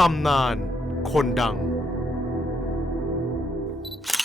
ตำนาน คนดัง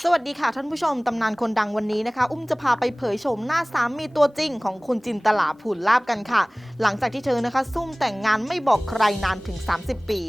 สวัสดีค่ะท่านผู้ชมตำนานคนดังวันนี้นะคะ อุ้มจะพาไปเผยโฉมหน้าสามีตัวจริงของคุณจินตลาผุนลาบกันค่ะ หลังจากที่เธอนะคะ ซุ่มแต่งงานไม่บอกใครนานถึง 30 ปี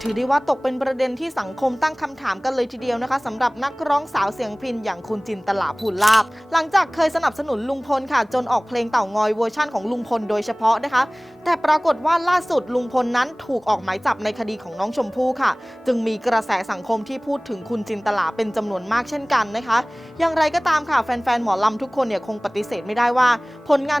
ถือได้ว่าตกเป็นประเด็นที่สังคมตั้งคำถามกันเลยทีเดียวนะคะสำหรับนักร้องสาวเสียงพินอย่างคุณจินตลาภูลลาบ หลังจากเคยสนับสนุนลุงพลค่ะ จนออกเพลงเต่างอยเวอร์ชั่นของลุงพลโดยเฉพาะนะคะ แต่ปรากฏว่าล่าสุดลุงพลนั้นถูกออกหมายจับในคดีของน้องชมพู่ค่ะ จึงมีกระแสสังคมที่พูดถึงคุณจินตลาเป็นจำนวนมากเช่นกันนะคะ อย่างไรก็ตามค่ะแฟนๆหมอลำทุกคนเนี่ยคงปฏิเสธไม่ได้ว่า ผลงาน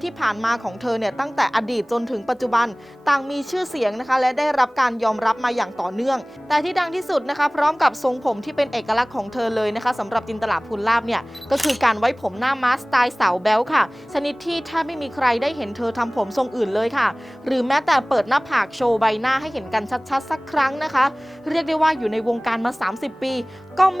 ที่ผ่านมาของเธอเนี่ยตั้งแต่อดีตจนถึงปัจจุบัน ต่างมีชื่อเสียงนะคะ และได้รับการยอมรับมาอย่างต่อเนื่อง แต่ที่ดังที่สุดนะคะ พร้อมกับทรงผมที่เป็นเอกลักษณ์ของเธอเลยนะคะสำหรับจินตลาภูลลาบเนี่ยก็คือการไว้ผมหน้าม้าสไตล์สาวแบ๊วค่ะชนิดที่แทบไม่มีใครได้เห็นเธอทำผมทรงอื่นเลยค่ะ หรือแม้แต่เปิดหน้าผากโชว์ใบหน้าให้เห็นกันชัดๆ สักครั้งนะคะ เรียกได้ว่าอยู่ในวงการมา 30 ปี ก็ไ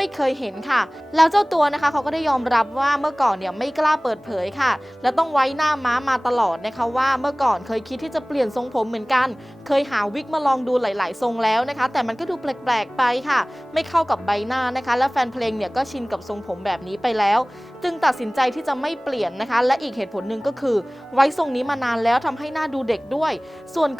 ม่เคยเห็นค่ะ แล้วเจ้าตัวนะคะเขาก็ได้ยอมรับว่าเมื่อก่อนเนี่ยไม่กล้าเปิดเผยค่ะ และต้องไว้หน้าม้ามาตลอดนะคะว่าเมื่อก่อนเคยคิดที่จะเปลี่ยนทรงผมเหมือนกัน เคยหาวิกมาลองดูหลาย ๆ ทรงแล้วนะคะแต่มันก็ดูแปลกๆไปค่ะ ไม่เข้ากับใบหน้านะคะ และแฟนเพลงเนี่ยก็ชินกับทรงผมแบบนี้ไปแล้ว จึงตัดสินใจที่จะไม่เปลี่ยนนะคะ และอีกเหตุผลหนึ่งก็คือ ไว้ทรงนี้มานานแล้วทำให้หน้าดูเด็กด้วย ส่วน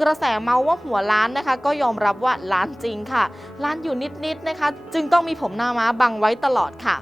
กระแสเมาว่าหัวล้านนะคะ ก็ยอมรับว่าล้านจริงค่ะล้านอยู่นิดๆนะคะ จึงต้องมีผมหน้าม้าบังไว้ตลอดค่ะ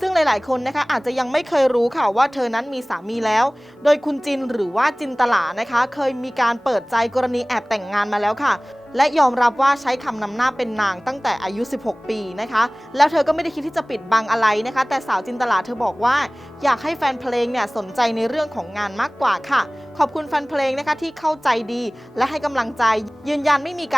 ซึ่งหลาย ๆ คนนะคะอาจจะยังไม่เคยรู้ค่ะว่าเธอนั้นมีสามีแล้ว โดยคุณจินหรือว่าจินตลานะคะ เคยมีการเปิดใจกรณีแอบแต่งงานมาแล้วค่ะ และยอมรับว่าใช้คำนำหน้าเป็นนางตั้งแต่อายุ 16 ปีนะคะ แล้วเธอก็ไม่ได้คิดที่จะปิดบังอะไรนะคะ แต่สาวจินตลาเธอบอกว่า อยากให้แฟนเพลงเนี่ยสนใจในเรื่องของงานมากกว่าค่ะ ขอบคุณแฟนเพลงนะคะที่เข้าใจดี และให้กำลังใจ ยืนยันไม่มีก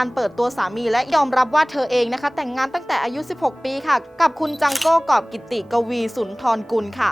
ารเปิดตัวสามี และยอมรับว่าเธอเองนะคะ แต่งงานตั้งแต่อายุ 16 ปีค่ะ กับคุณจังโก้กอบกิติกวีสุนทรกุลค่ะ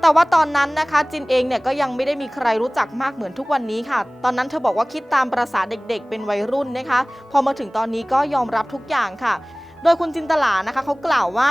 แต่ว่าตอนนั้นนะคะจินเองเนี่ยก็ยังไม่ได้มีใครรู้จักมากเหมือนทุกวันนี้ค่ะ ตอนนั้นเธอบอกว่าคิดตามประษาเด็กๆ เป็นวัยรุ่นนะคะ พอมาถึงตอนนี้ก็ยอมรับทุกอย่างค่ะ โดยคุณจินตลานะคะเขากล่าวว่า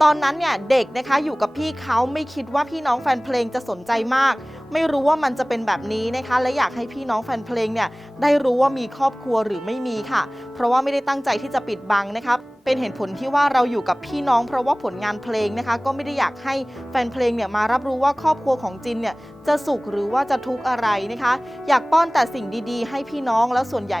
ตอนนั้นเนี่ยเด็กนะคะอยู่กับพี่เขาไม่คิดว่าพี่น้องแฟนเพลงจะสนใจมาก ไม่รู้ว่ามันจะเป็นแบบนี้นะคะ และอยากให้พี่น้องแฟนเพลงเนี่ยได้รู้ว่ามีครอบครัวหรือไม่มีค่ะ เพราะว่าไม่ได้ตั้งใจที่จะปิดบังนะครับ เป็นเหตุผลที่ว่าเราอยู่กับพี่น้อง เพราะว่าผลงานเพลงนะคะ ก็ไม่ได้อยากให้แฟนเพลงเนี่ยมารับรู้ว่าครอบครัวของจินเนี่ยจะสุขหรือว่าจะทุกข์อะไรนะคะ อยากป้อนแต่สิ่งดีๆ ให้พี่น้องแล้วส่วนใหญ่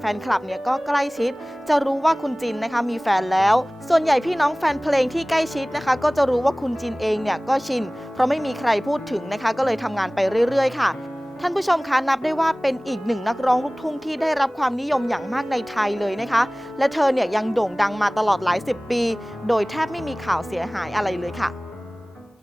แฟนคลับเนี่ยก็ใกล้ชิด จะรู้ว่าคุณจินนะคะมีแฟนแล้ว ส่วนใหญ่พี่น้องแฟนเพลงที่ใกล้ชิดนะคะ ก็จะรู้ว่าคุณจินเองเนี่ยก็ชิน เพราะไม่มีใครพูดถึงนะคะ ก็เลยทำงานไปเรื่อย ๆ ค่ะ ท่านผู้ชมคะนับได้ว่าเป็นอีกหนึ่งนักร้องลูกทุ่งที่ได้รับความนิยมอย่างมากในไทยเลยนะคะ และเธอเนี่ยยังโด่งดังมาตลอดหลายสิบปี โดยแทบไม่มีข่าวเสียหายอะไรเลยค่ะ